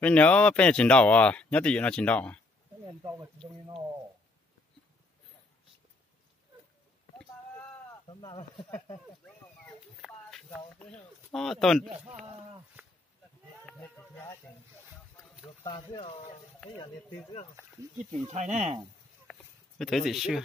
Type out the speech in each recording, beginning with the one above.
bên nhớ, bên trình độ à? Nhớ tự nó trình độ à? Ờ, tuần. Ít tiền thay nè mới thấy gì chưa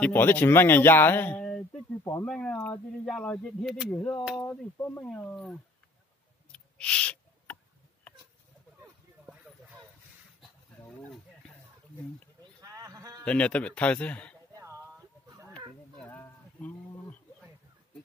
thì bỏ cái chim măng ngày già cái chuyện bỏ mang là là đó thì mang là lên nhà tôi bị thay thế. Chỉ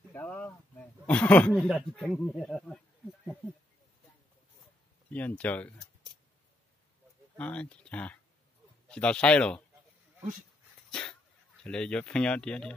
yên trời à chà chỉ tao sai rồi. Chỉ lấy giúp phong nhớ đi đi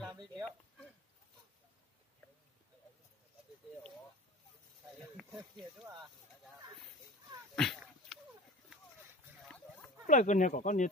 lại con này có con này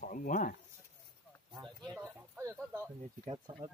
khỏi mua à. Chỉ cắt thôi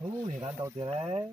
Ú, thì đang đầu tiền đấy.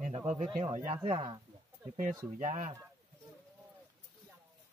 Nên nó có biết tiếng hỏi ra thế à? Cái phê sử ra.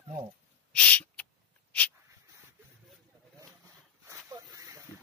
Ồ.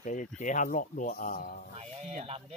Cái chế hà lọ lụa à. mày làm đi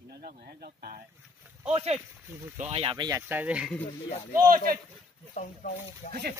nó ra ngoài nó tài ô shit có ai à bây giờ chơi đi ô shit cô shit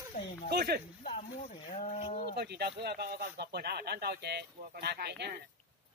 cô chỉ đâu cứ con con dọc quần áo ở trên đâu chè ta cái nhá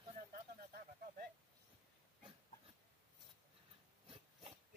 tôi nè tôi nè tôi nè cô shit cô shit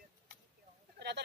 luôn ra gì ra rồi đâu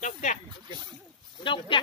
Đông kìa Đông kìa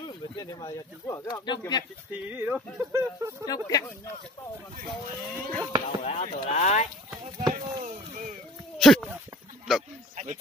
Đông kìa đâu kìa đâu lại từ lại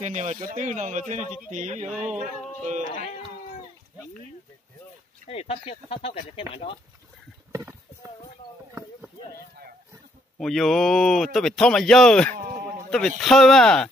thiên này mà có tư nào mà thiên này chỉ tí đâu thế thì thấp thấp thấp cái thêm mà đó. Ôi yo tôi bị thâu mà dơ. Tôi bị thâu mà.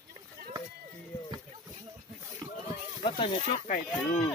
Bắt tay nhà chốt cày thử.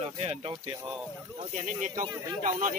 Nó thế là đâu tiền họ đầu nên nhiệt câu của nó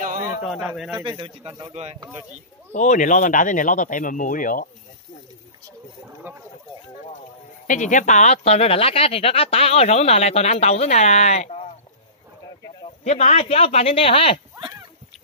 Cho đâu về ta đây. biết đâu chỉ tao đâu đuôi đâu chỉ. Ô này lo tao đá thế này lo tao thấy mà mù đi ó thế chỉ theo bảo tao nó là lá cá thì nó cá tá ở sống này tao ăn tàu thế này. Thế bà chỉ phản lên đây hả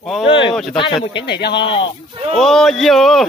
ô chỉ tao chơi một chén này đi ho. Ô yo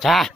踩